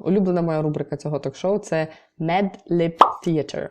Улюблена моя рубрика цього ток-шоу це Mad Lib Theater.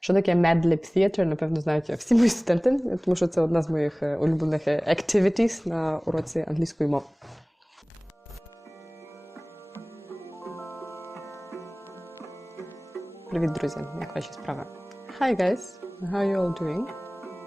Що таке Mad Lib Theater, напевно, знають всі мої студенти, тому що це одна з моїх е, улюблених е, activities на уроці англійської мови. Привіт, друзі! Як ваші справи? Hi guys! How you all doing?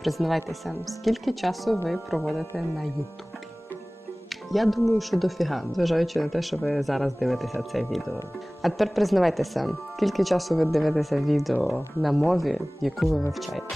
Признавайтеся, скільки часу ви проводите на Ютубі? Я думаю, що дофіга, зважаючи на те, що ви зараз дивитеся це відео. А тепер признавайтеся, скільки часу ви дивитеся відео на мові, яку ви вивчаєте?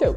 So,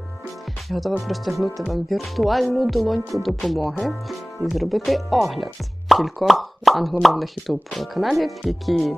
я готова простягнути вам віртуальну долоньку допомоги і зробити огляд кількох англомовних YouTube каналів, які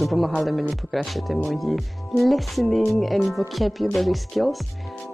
допомагали мені покращити мої listening and vocabulary skills,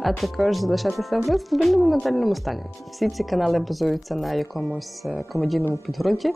а також залишатися в стабільному ментальному стані. Всі ці канали базуються на якомусь е, комедійному підґрунті,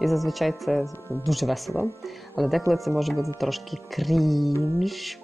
і зазвичай це дуже весело, але деколи це може бути трошки крінж.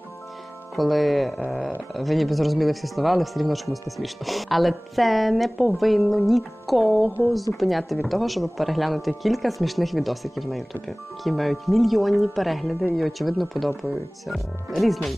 Коли е, ви ніби зрозуміли всі слова, але все рівно чомусь не смішно. Але це не повинно нікого зупиняти від того, щоб переглянути кілька смішних відосиків на Ютубі, які мають мільйонні перегляди і, очевидно, подобаються різним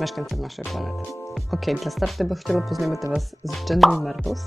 мешканцям нашої планети. Окей, для старту я би хотіла познайомити вас з Дженною Мерблс.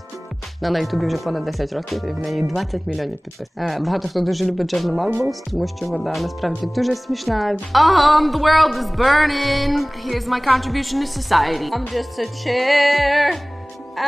Вона на Ютубі вже понад 10 років, і в неї 20 мільйонів підписників. Е, Багато хто дуже любить Дженну Мерблс, тому що вона насправді дуже смішна, Um, the world is burning. Here's my contribution to society. I'm just a chair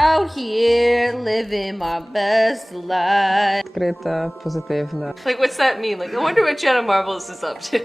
out here living my best life. відкрита, позитивна Like, what's that mean? Like, I wonder what Jenna Marbles is up to.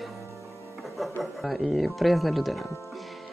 і приязна людина.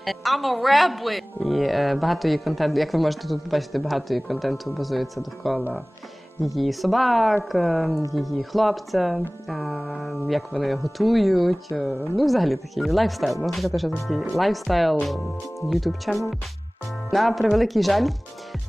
I'm a rebel. І е, багато її контенту, як ви можете тут побачити, багато її контенту базується довкола її собак, е, її хлопця, е, як вони готують. е, Ну, взагалі такий лайфстайл. Можна сказати, що такий лайфстайл YouTube ченел. На превеликий жаль,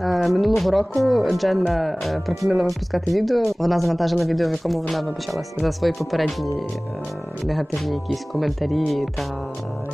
е, минулого року Дженна е, припинила випускати відео. Вона завантажила відео, в якому вона вибачалася за свої попередні е, негативні якісь коментарі та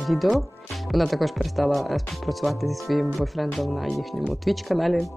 відео. Вона також перестала співпрацювати зі своїм бойфрендом на їхньому Twitch каналі.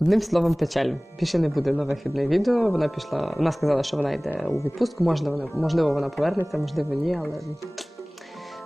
Одним словом, печаль. Більше не буде нових від відео. Вона пішла. Вона сказала, що вона йде у відпустку. Можливо, вона можливо, вона повернеться, можливо, ні, але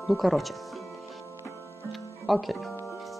ну коротше. Окей.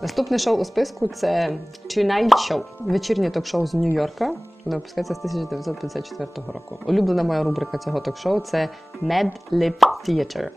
Наступне шоу у списку це Tonight Show. Вечірнє ток-шоу з Нью-Йорка. Воно випускається з 1954 року. Улюблена моя рубрика цього ток-шоу це Mad Lib Theater.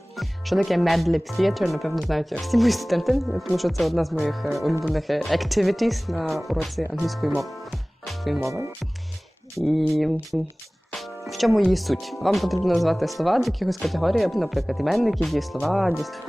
Що таке Mad Lib Theater, напевно, знають всі мої студенти, тому що це одна з моїх е, улюблених е, activities на уроці англійської мови. Мови. І в чому її суть? Вам потрібно назвати слова до якихось категорій, або, наприклад, іменники, дієслова, дієслова.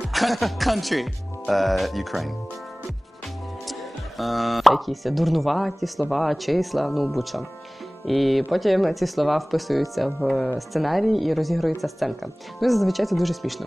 Country. Uh, Ukraine. Якісь дурнуваті слова, числа, ну будь-що. І потім ці слова вписуються в сценарій і розігрується сценка. Ну і зазвичай це дуже смішно.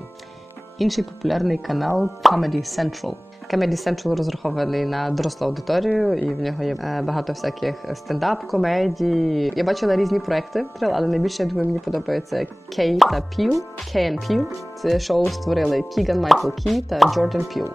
Інший популярний канал Comedy Central. Comedy Central розрахований на дорослу аудиторію, і в нього є е, багато всяких стендап-комедій. Я бачила різні проекти, але найбільше я думаю, мені подобається Кей та Піл. Кей Піл. Це шоу створили Кіган Майкл Кі та Джордан Піл.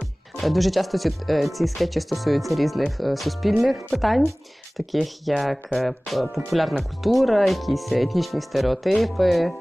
Дуже часто ці, е, ці скетчі стосуються різних е, суспільних питань, таких як е, популярна культура, якісь етнічні стереотипи,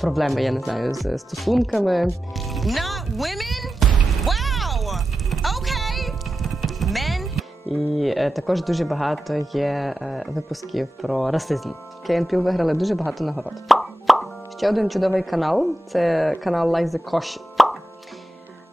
проблеми, я не знаю, з стосунками. Not women? Wow! Okay. Men? І також дуже багато є випусків про расизм. KNPL виграли дуже багато нагород. Ще один чудовий канал це канал Лайзи Коші.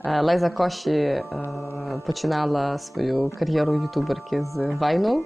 Е, Лайза Коші е, починала свою кар'єру ютуберки з Вайну.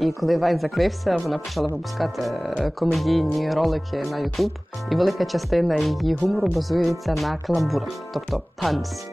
І коли Вайн закрився, вона почала випускати е, комедійні ролики на YouTube. І велика частина її гумору базується на каламбурах, тобто puns.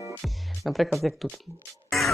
Наприклад, як тут.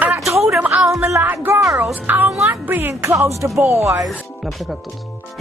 And I told him I only like girls. I don't like being close to boys. Наприклад, тут.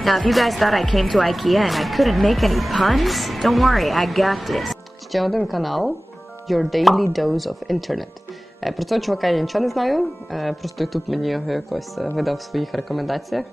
Now, if you guys thought I came to IKEA and I couldn't make any puns, don't worry, I got this. Ще один канал Your Daily Dose of Internet. Е, Про цього чувака я нічого не знаю. е, Просто Ютуб мені його якось е, видав в своїх рекомендаціях.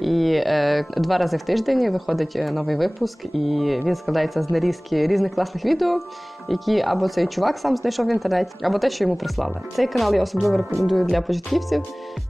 І два рази в тиждень виходить новий випуск, і він складається з нарізки різних класних відео, які або цей чувак сам знайшов в інтернеті, або те, що йому прислали. Цей канал я особливо рекомендую для початківців,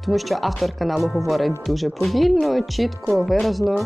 тому що автор каналу говорить дуже повільно, чітко, виразно.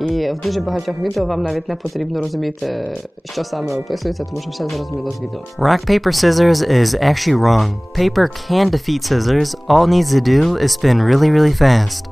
І в дуже багатьох відео вам навіть не потрібно розуміти, що саме описується, тому що все зрозуміло з відео. Rock, paper, scissors is actually wrong. Paper can defeat scissors. All it needs to do is spin really, really fast.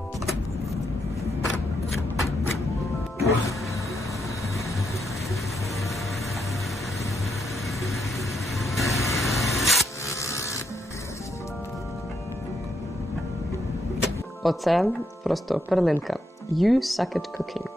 Оце просто перлинка. You suck at cooking.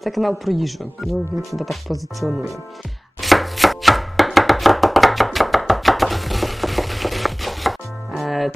Це канал про їжу. Ну, він себе так позиціонує.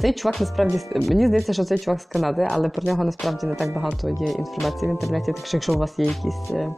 Цей чувак насправді мені здається, що цей чувак з Канади, але про нього насправді не так багато є інформації в інтернеті. Так що, якщо у вас є якісь е,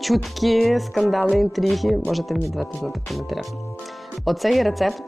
чутки, скандали, інтриги, можете мені давати знати в коментарях. Оцей рецепт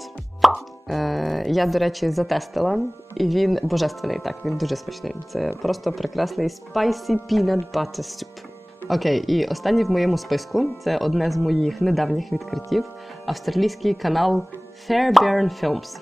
Е, я, до речі, затестила, і він божественний. Так, він дуже смачний. Це просто прекрасний spicy peanut butter soup. Окей, і останній в моєму списку це одне з моїх недавніх відкриттів австралійський канал Fairbairn Films.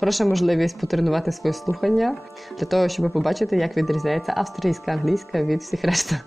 Хороша можливість потренувати своє слухання для того, щоб побачити, як відрізняється австрійська англійська від всіх решта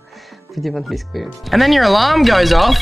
видів англійської. And then your alarm goes off,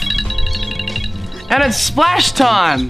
and it's splash time!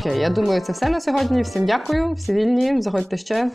Окей, я думаю, це все на сьогодні. Всім дякую, всі вільні. Заходьте ще.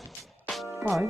Бай.